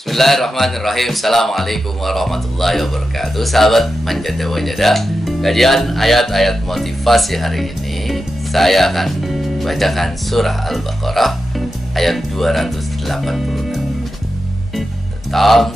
Bismillahirrahmanirrahim. Assalamualaikum warahmatullahi wabarakatuh. Sahabat Manjada Wajada Kajian ayat-ayat motivasi hari ini Saya akan bacakan surah Al-Baqarah Ayat 286 Tentang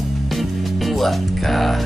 Kuatkah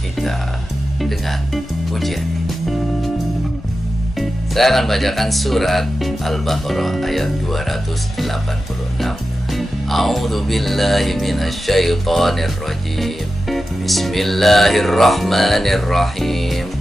kita dengan ujian Saya akan bacakan surat Al-Baqarah ayat 286 A'udzu billahi minasyaitonir rajim. Bismillahirrahmanirrahim.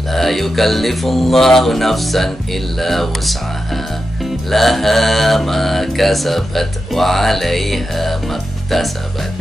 La yukallifullahu nafsan illa wus'aha. Laha ma kasabat wa 'alaiha maktasabat.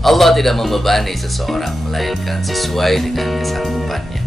Allah tidak membebani seseorang melainkan sesuai dengan kesanggupannya.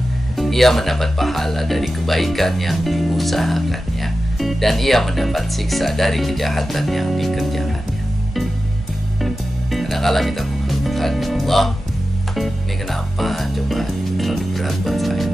Ia mendapat pahala dari kebaikan yang diusahakannya dan ia mendapat siksa dari kejahatan yang dikerjakannya. Kadangkala kita mengeluhkan ya Allah, ini kenapa coba terlalu berat buat saya?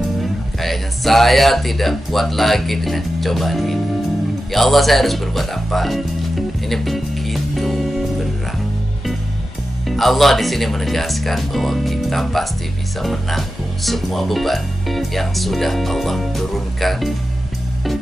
Kayaknya saya tidak kuat lagi dengan cobaan ini. Ya Allah, saya harus berbuat apa? Ini begitu berat. Allah di sini menegaskan bahwa kita pasti bisa menanggung semua beban yang sudah Allah turunkan,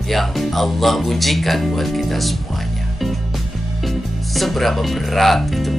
yang Allah ujikan buat kita semuanya. Seberapa berat itu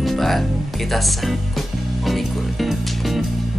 kita sanggup memikulnya.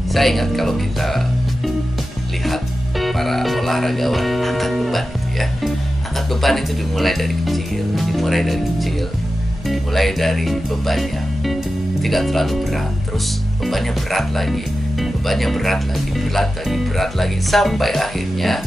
Saya ingat kalau kita lihat para olahragawan angkat beban itu ya. Angkat beban itu dimulai dari kecil, dimulai dari kecil, dimulai dari beban yang tidak terlalu berat, terus bebannya berat lagi, bebannya berat lagi, berat lagi, berat lagi, sampai akhirnya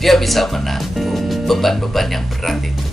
dia bisa menanggung beban-beban yang berat itu.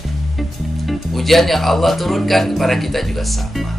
Ujian yang Allah turunkan kepada kita juga sama.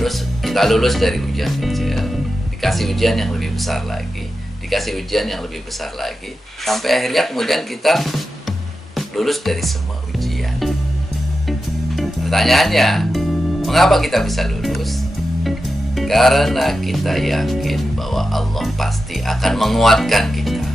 Terus kita lulus dari ujian kecil, dikasih ujian yang lebih besar lagi, dikasih ujian yang lebih besar lagi, sampai akhirnya kemudian kita lulus dari semua ujian. Pertanyaannya, mengapa kita bisa lulus? Karena kita yakin bahwa Allah pasti akan menguatkan kita.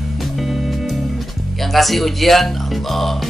Yang kasih ujian Allah.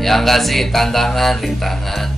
Yang kasih tantangan, rintangan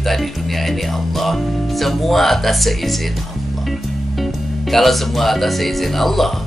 kita di dunia ini Allah. Semua atas seizin Allah. Kalau semua atas seizin Allah,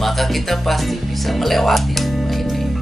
maka kita pasti bisa melewati semua ini.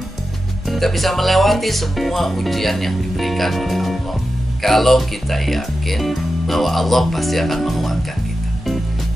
Kita bisa melewati semua ujian yang diberikan oleh Allah. Kalau kita yakin bahwa Allah pasti akan menguatkan kita.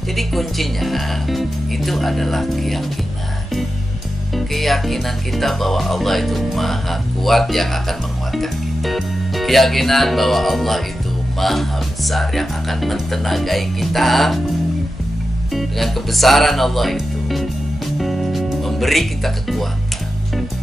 Jadi kuncinya itu adalah keyakinan. Keyakinan kita bahwa Allah itu maha kuat yang akan menguatkan. Keyakinan bahwa Allah itu maha besar yang akan mentenagai kita. Dengan kebesaran Allah itu memberi kita kekuatan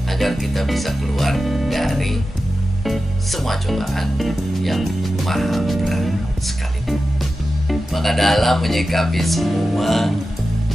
agar kita bisa keluar dari semua cobaan yang maha berat sekali. Maka dalam menyikapi semua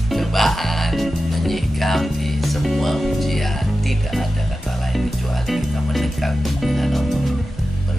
cobaan, menyikapi semua ujian, tidak ada kata lain kecuali kita mendekat dengan Allah.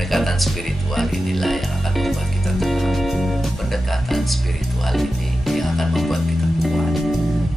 Pendekatan spiritual inilah yang akan membuat kita tenang. Pendekatan spiritual ini yang akan membuat kita kuat.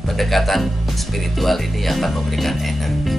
Pendekatan spiritual ini yang akan memberikan energi.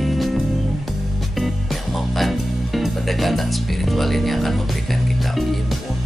Yang membuat pendekatan spiritual ini akan memberikan kita imun.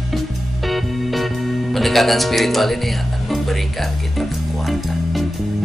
Pendekatan spiritual ini akan memberikan kita kekuatan.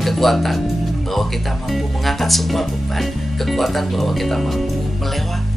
Kekuatan bahwa kita mampu mengangkat semua beban, kekuatan bahwa kita mampu melewati.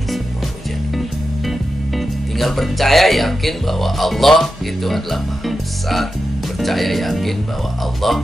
Tinggal percaya yakin bahwa Allah itu adalah Maha Besar, percaya yakin bahwa Allah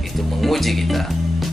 itu menguji kita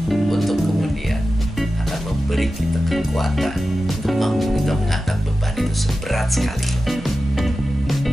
untuk kemudian akan memberi kita kekuatan untuk mampu kita mengangkat beban itu seberat sekali.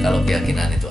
Kalau keyakinan itu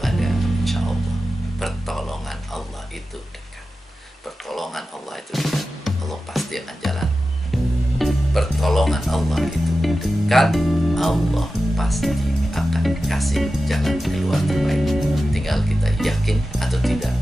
Pertolongan Allah itu dekat. Allah pasti akan kasih jalan keluar terbaik. Tinggal kita yakin atau tidak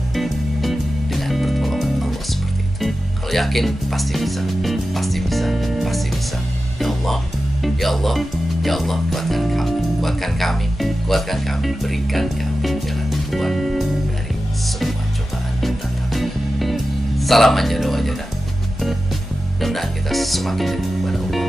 dengan pertolongan Allah seperti itu. Kalau yakin pasti bisa, pasti bisa, pasti bisa. Ya Allah, ya Allah, ya Allah kuatkan kami, kuatkan kami, kuatkan kami, berikan kami jalan keluar dari semua cobaan dan tantangan. Salam manjada wajada. Mudah-mudahan kita semakin dekat kepada Allah,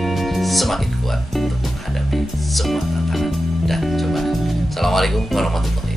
semakin kuat untuk menghadapi semua tantangan dan cobaan. Assalamualaikum warahmatullahi wabarakatuh.